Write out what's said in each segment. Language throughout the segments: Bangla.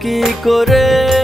কি করে?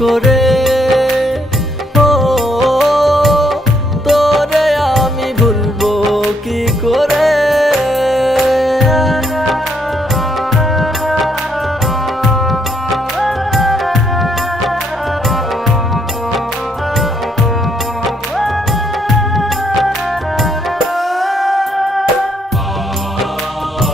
করে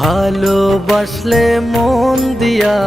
ভালোবাসলে মন দিয়া,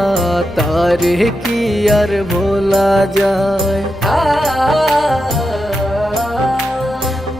তারে কি আর ভোলা যায়?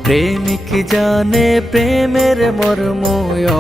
প্রেমিক জানে প্রেমের মর্ম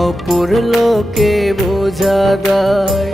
অপুর লোকে বোঝা দেয়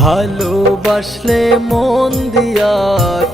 ভালোবাসলে মন দিয়া,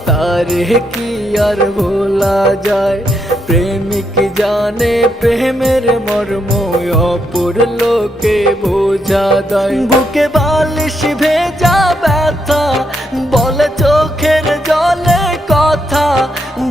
তারে কি আর ভোলা যায়? প্রেমিক জানে, প্রেমের মর্ম অপুর লোকে বোঝা দেয় বুকে বালিশ ভেজা ব্যথা, বলে চোখের জলে কথা।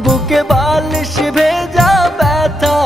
বুকে বালিশ ভেজা ব্যথা,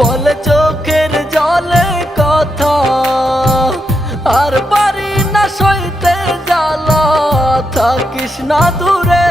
বলে চোখের জলে কথা। আর পারি না সইতে জ্বালা, থাকিস না দূরে।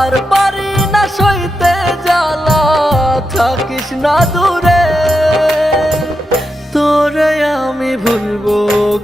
আর পারি না সইতে থাকিস না দূরে তোরে আমি ভুলবো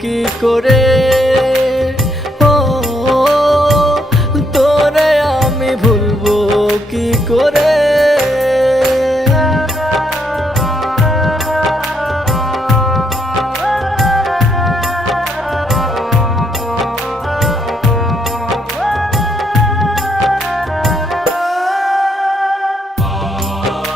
কি করে?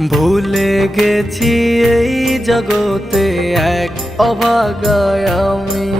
ভুলে গেছি এই জগতে এক অভাগায় আমি।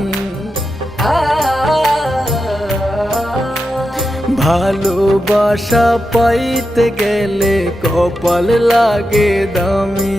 ভালোবাসা পাইতে গেলে কপাল লাগে দামি।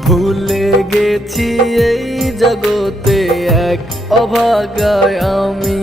ভুলে গেছি এই জগতে এক অভাগায় আমি।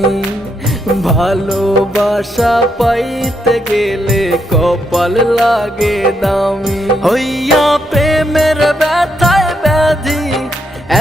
ভালোবাসা পাইতে গেলে কপাল লাগে দামি। হইয়া প্রেমের ব্যথায় ব্যাধি,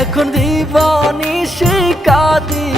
এখন দিবানি শিকাদি।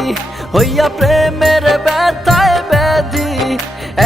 হইয়া প্রেমের ব্যথায় ব্যাধি,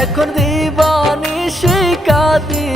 এখন দিবানি শিকাদি।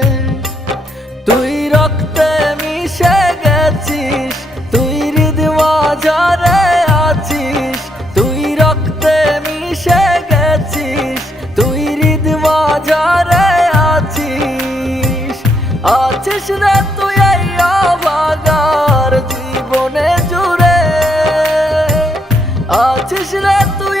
রে তুই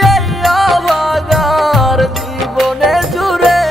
আবাগার জীবনে জুড়ে।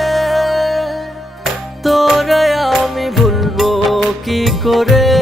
তোরে আমি ভুলবো কি করে?